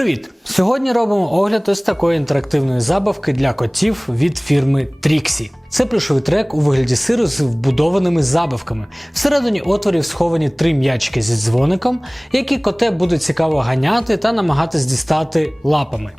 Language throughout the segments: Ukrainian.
Привіт! Сьогодні робимо огляд ось такої інтерактивної забавки для котів від фірми Trixie. Це плюшовий трек у вигляді сиру з вбудованими забавками. Всередині отворів сховані три м'ячики зі дзвоником, які коте буде цікаво ганяти та намагатись дістати лапами.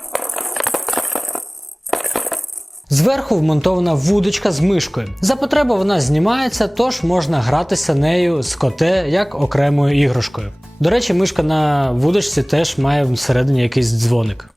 Зверху вмонтована вудочка з мишкою. За потреби вона знімається, тож можна гратися нею з коте як окремою іграшкою. До речі, мишка на вудочці теж має всередині якийсь дзвоник.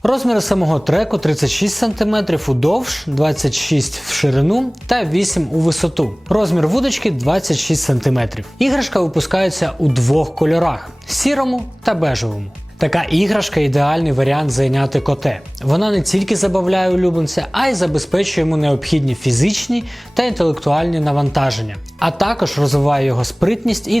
Розміри самого треку 36 см удовж, 26 в ширину та 8 у висоту. Розмір вудочки 26 см. Іграшка випускається у двох кольорах сірому та бежевому. Така іграшка ідеальний варіант зайняти коте. Вона не тільки забавляє улюбленця, а й забезпечує йому необхідні фізичні та інтелектуальні навантаження, а також розвиває його спритність і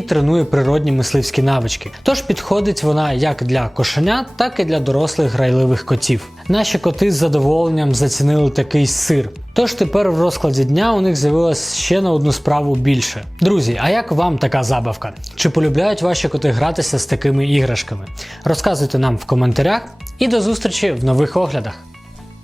тренує природні мисливські навички. Тож підходить вона як для кошенят, так і для дорослих грайливих котів. Наші коти з задоволенням зацінили такий сир. Тож тепер в розкладі дня у них з'явилось ще на одну справу більше. Друзі, а як вам така забавка? Чи полюбляють ваші коти гратися з такими іграшками? Розказуйте нам в коментарях і до зустрічі в нових оглядах.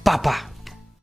Па-па!